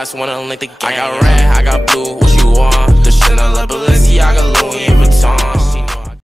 just wanna link the game. I got red, I got blue, what you want? The Chanel, Balenciaga, Louis Vuitton.